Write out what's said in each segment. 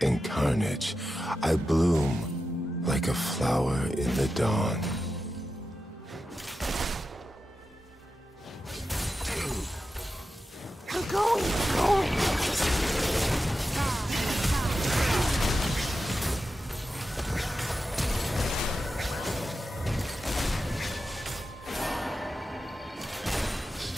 and carnage, I bloom like a flower in the dawn.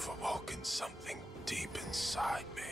You've awoken something deep inside me.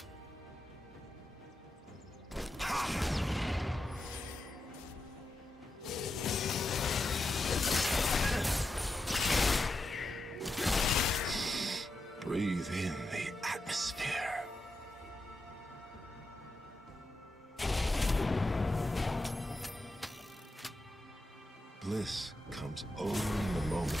Bliss comes only in the moment.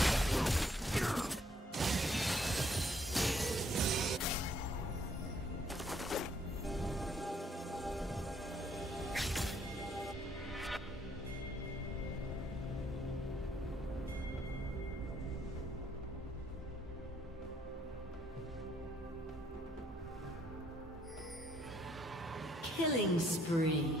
Killing spree.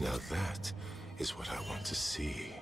Now that is what I want to see.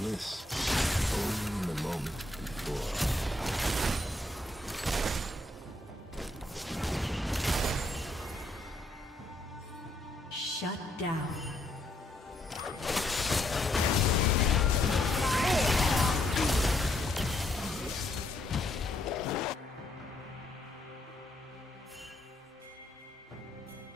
Bliss only the moment before.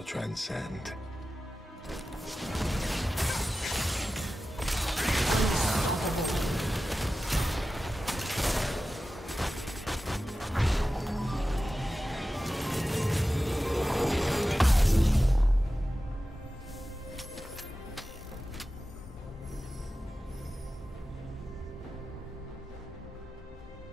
Shall transcend.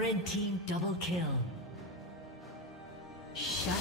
Red team double kill. Shut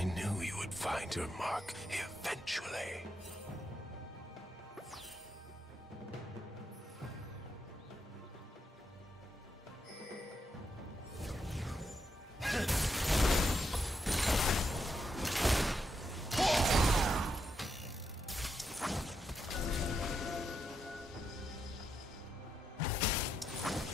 I knew you would find her mark eventually.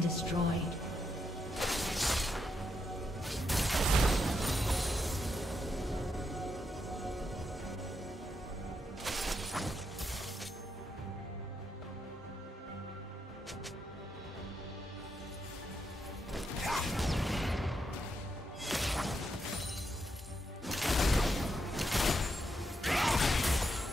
destroyed.